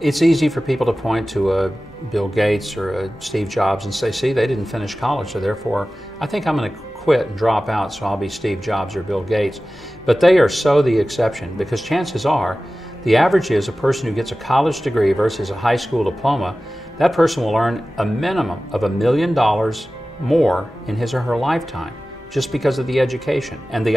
It's easy for people to point to a Bill Gates or a Steve Jobs and say, see, they didn't finish college, so therefore I think I'm going to quit and drop out, so I'll be Steve Jobs or Bill Gates. But they are so the exception because chances are the average is a person who gets a college degree versus a high school diploma, that person will earn a minimum of a million dollars more in his or her lifetime just because of the education and the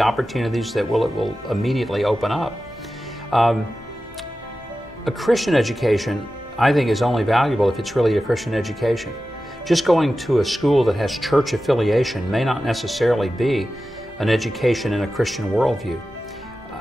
opportunities that will, it will immediately open up. Um, a Christian education, I think, is only valuable if it's really a Christian education. Just going to a school that has church affiliation may not necessarily be an education in a Christian worldview.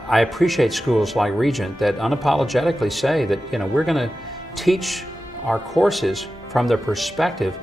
I appreciate schools like Regent that unapologetically say that you know we're going to teach our courses from the perspective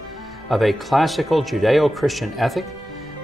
of a classical Judeo-Christian ethic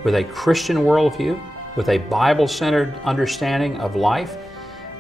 with a Christian worldview, with a Bible-centered understanding of life,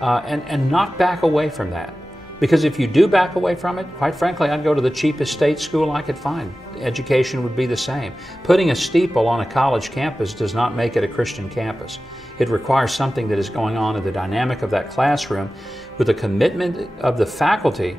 uh, and, and not back away from that. Because if you do back away from it, quite frankly, I'd go to the cheapest state school I could find. Education would be the same. Putting a steeple on a college campus does not make it a Christian campus. It requires something that is going on in the dynamic of that classroom with a commitment of the faculty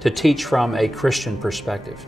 to teach from a Christian perspective.